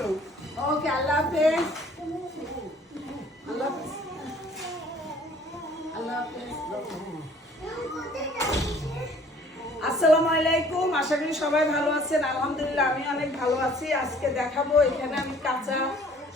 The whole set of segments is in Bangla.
ওকে আসসালামু আলাইকুম আশা করি সবাই ভালো আছেন। আলহামদুলিল্লাহ, আমি অনেক ভালো আছি। আজকে দেখাবো এখানে আমি কাঁচা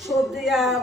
সবজি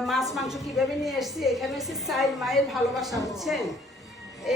মাছ, মাংস কীভাবে নিয়ে এসেছি। এখানে হচ্ছে চাইল মায়ের ভালোবাসা, বুঝছেন?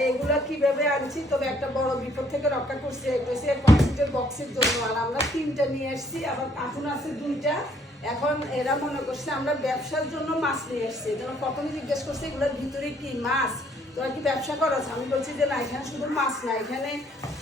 এইগুলো কীভাবে আনছি? তবে একটা বড় বিপদ থেকে রক্ষা করছি। এটা হচ্ছে বক্সের জন্য। আর আমরা তিনটা নিয়ে এসেছি। আবার এখন আছে দুইটা। এখন এরা মনে করছে আমরা ব্যবসার জন্য মাছ নিয়ে এসেছি। জন্য প্রথমে জিজ্ঞেস করছে, এগুলোর ভিতরে কি মাছ? তোরা কি ব্যবসা করছ আমি বলছি যে, না, এখানে শুধু মাছ না, এখানে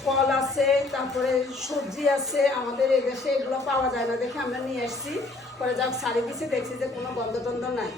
ফল আছে, তারপরে সবজি আছে, আমাদের এই দেশে এগুলো পাওয়া যায় না। দেখে আমরা নিয়ে এসেছি। পরে যাক সারি পিছিয়ে দেখছি যে কোনো গন্ধ টন্ধ নাই।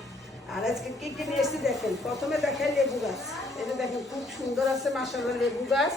আর আজকে কী কী নিয়ে এসেছি দেখেন? প্রথমে দেখেন লেবু গাছ। এটা দেখেন, খুব সুন্দর আছে মাসাল্লাহ লেবু গাছ।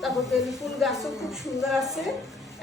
তারপর বেলি ফুল গাছও খুব সুন্দর আছে।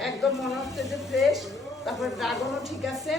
একদম মনে হচ্ছে যে ফ্রেশ তারপর ড্রাগনও ঠিক আছে।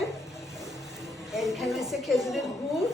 এখানে হচ্ছে খেজুরের গুড়,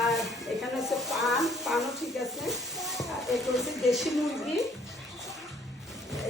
আর এখানে হচ্ছে পান, পানও ঠিক আছে। আর এটা হচ্ছে দেশি মুরগি।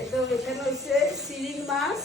এটা এখানে হচ্ছে সিলিং মাছ।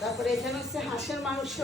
তারপরে এখানে হচ্ছে হাঁসের মাংস।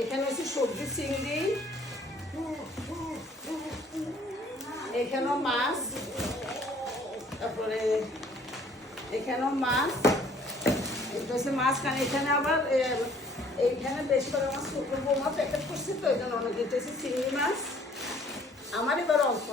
এখানে হচ্ছে সবজি চিংড়ি। এখানেও মাছ। তারপরে এখানেও মাছ। এটা হচ্ছে মাছ এখানে আবার এইখানে বেশি করে মাছ, শুকনো বোমা প্যাকেট করছে তো জন্য অনেক এটা হচ্ছে চিংড়ি মাছ। আমার এবার অল্প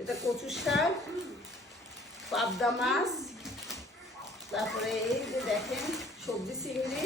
এটা কচু শাক, পাবদা মাছ, তারপরে এই যে দেখেন, সবজি চিংড়ি,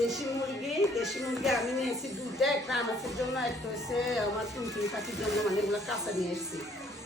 দেশি মুরগি দেশি মুরগি আমি নিয়েছি দুটা একটা আনাসের জন্য, একটা হচ্ছে আমার টুনটুনি পাখির জন্য মানে এগুলো কাঁচা নিয়ে এসেছি।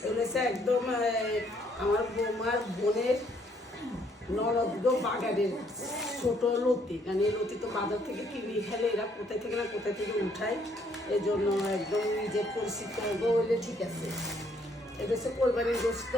এগুলো হচ্ছে একদম আমার বৌমার বোনের নরদ্র বাগানের ছোট লতি। কারণ এই লতি তো বাজার থেকে কিনে খেলে এরা কোথায় থেকে না কোথায় থেকে উঠায়। এই জন্য একদম নিজে পরিচিত হলে ঠিক আছে। এটা হচ্ছে কোরবানির গোস্ত।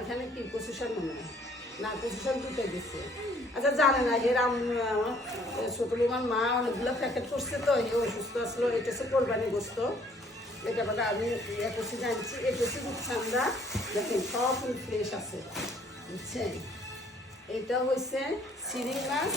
এখানে কি কচু মনে হয়? না কচু শাক দুটো গেছে। আচ্ছা জানে না, এর আমার ছোট বিমান মা অনেকগুলো প্যাকেট করছে তো এ অসুস্থ আসলো, এটা হচ্ছে কোরবানির গোস্ত। এটা মানে আমি ইয়ে করছি, জানছি। এটা হচ্ছে রূপচান্দা দেখেন, সব ফ্রেশ আছে। বুঝছেন? এটা হয়েছে সিরিং মাছ,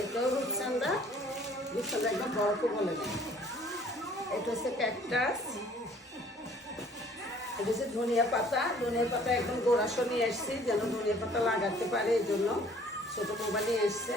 এটাও রূপচান্দা রূপচান্দা একদম বরফ বলে না এটা হচ্ছে ক্যাকটাস এটা হচ্ছে ধনিয়া পাতা। ধনিয়া পাতা একদম গোড়াশো নিয়ে এসছি যেন ধনিয়া পাতা লাগাতে পারে, এই জন্য ছোটো মোবাইল নিয়ে এসছে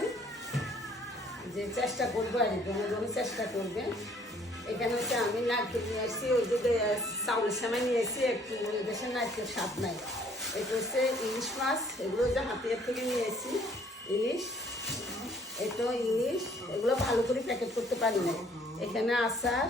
যে চেষ্টা করব আর জন্য চেষ্টা করবে। এখানে হচ্ছে আমি নারকেল নিয়ে এসেছি ওই যে দে- চাউলের নিয়ে এসেছি একটু ওই দেশের নারকেল স্বাদ নাই। এটা হচ্ছে ইলিশ মাছ, এগুলো হচ্ছে হাতিয়ার থেকে নিয়ে এসেছি ইলিশ এটা ইলিশ, এগুলো ভালো করে প্যাকেট করতে পারি না এখানে আচার,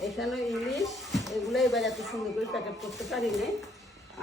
এখানে ইলিশ, এগুলো এবার এত সুন্দর করে প্যাকেট করতে পারি না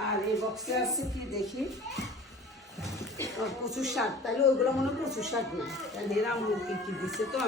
আর এই বক্সে আছে কি দেখি? প্রচুর শাক তাহলে ওইগুলো মনে হয় প্রচুর শাক না। এরা মুরগি কি দিচ্ছে তো?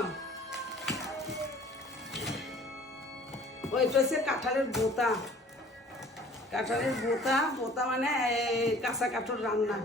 ওইটা হচ্ছে কাঁঠালের বোতা। কাঁঠালের বোতা বোতা মানে কাঁচা কাঠের রান্না।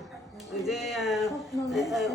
ওই যে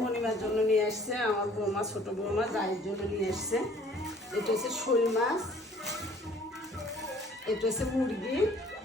অনিমার জন্য নিয়ে এসছে আমার বৌমা, ছোট বৌমা জায়ের জন্য নিয়ে এসছে এটা হচ্ছে শোল মাছ। এটা হচ্ছে মুরগি।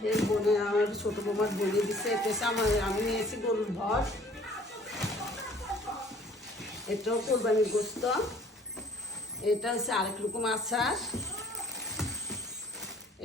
এর বোনে আমার ছোট বৌমার বলে দিচ্ছে এটা হচ্ছে আমার, আমি নিয়েছি গরুর ভর। এটাও কোরবানির গোস্ত। এটা হচ্ছে আরেক রকম আচার।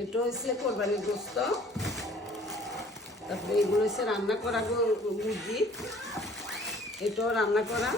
এটা হচ্ছে কোরবানির গোস্ত। তারপরে এগুলো হচ্ছে রান্না করা মুরগি। এটাও রান্না করা।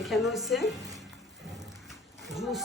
এখানে হচ্ছে জুস।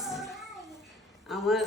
আমার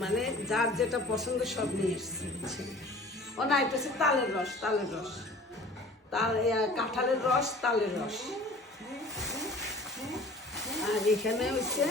মানে যার যেটা পছন্দ সব নিয়ে এসেছি? ও না, এটা হচ্ছে তালের রস তালের রস। তাল কাঁঠালের রস, তালের রস। আর এখানে হচ্ছে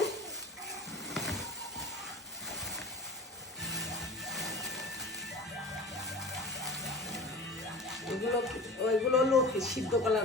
এগুলো ওইগুলো লতি, সিদ্ধ কলা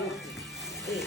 এই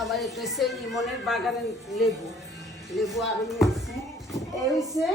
আবার এটা হচ্ছে লিমনের বাগানের লেবু। লেবু আরও নিয়েছি এই হচ্ছে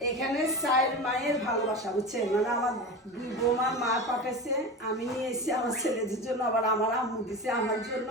এখানে চায়ের মায়ের ভালোবাসা, বুঝছেন? মানে আমার দুই বৌমা, মা পাঠাইছে, আমি নিয়ে এসেছি আমার ছেলেদের জন্য, আবার আমার আম্মু দিছে আমার জন্য।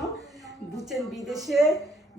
বুঝছেন, বিদেশে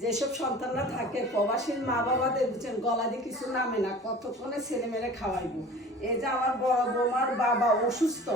যেসব সন্তানরা থাকে, প্রবাসীর মা বাবাদের বুঝছেন, গলা দিয়ে কিছু নামে না, কতক্ষণে ছেলে মেরে খাওয়াইবো। এই যে আমার বড় বৌমার বাবা অসুস্থ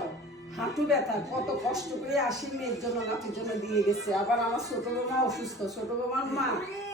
হাঁটু ব্যথা, কত কষ্ট করে আসি মেয়ের জন্য নাতির জন্য দিয়ে গেছে। আবার আমার ছোট বৌমা অসুস্থ। ছোট বৌমার মা,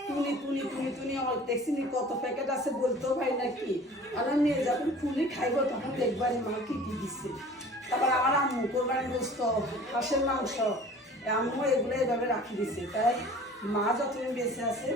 টুনি টুনি টুনি টুনি, আমার দেখছি কত প্যাকেট আছে, বলতেও ভাই নাকি আমার মেয়ে যখন খুলি খাইবো, তখন দেখবারই মা, কি কি দিচ্ছে তারপর আমার আম্মু কোরবানি গোস্ত, হাঁসের মাংস আম্মু এগুলো এভাবে রাখি দিছে। তাই মা যতদিন বেঁচে আছে,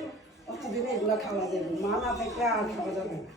ততদিন এগুলো খাওয়া যাবে। মা না থাকলে আর খাওয়া যাবে না।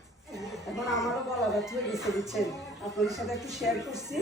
এখন আমারও গলা ব্যথা হয়ে গেছে দিচ্ছেন আপনাদের সাথে একটু শেয়ার করছি।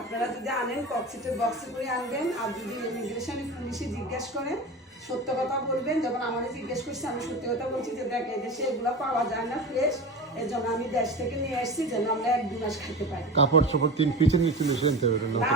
আপনারা যদি আনেন কক্সিটের বক্সে করে আনবেন আর যদি ইমিগ্রেশনে পুলিশে জিজ্ঞেস করেন সত্য কথা বলবেন। যখন আমাদের জিজ্ঞেস করছি আমি সত্যি কথা বলছি যে দেখ দেশে এগুলো পাওয়া যায় না ফ্রেশ এর জন্য আমি দেশ থেকে নিয়ে এসেছি যেন আমরা এক দু মাস খাইতে পারি। কাপড় চোপড় তিন পিছে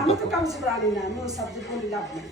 আমি তো কাগজ আনি না আমি ওই সাবজেক্ট বলি লাভ নেই।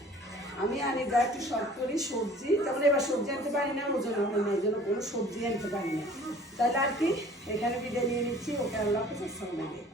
আমি আনি যা একটু শর্ট করি, সবজি। তাহলে এবার সবজি আনতে পারি না ওজন আমার না জন্য কোনো সবজি আনতে পারি না। তাহলে আর কি, এখানে বিদায় নিয়ে নিচ্ছি, ওকে আল্লাহ আসসালামু আলাইকুম।